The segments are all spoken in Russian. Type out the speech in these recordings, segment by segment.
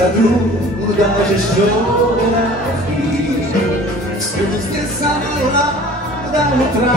цветочки в саду, даже шелохи. Спустя самого до утра,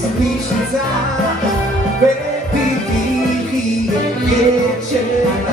Bezlicznica, baby, wiecie.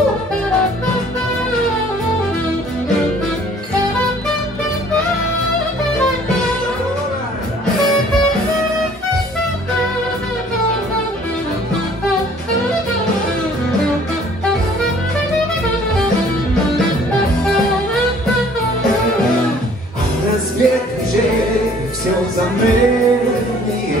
Рассвет уже все замерли.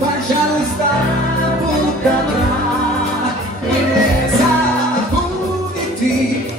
Пожалуйста, будь добра, не забудете эти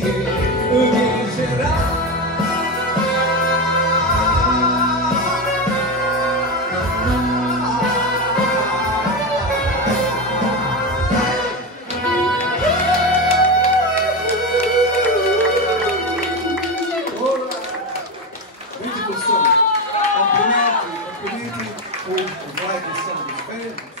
we the black and Southern families.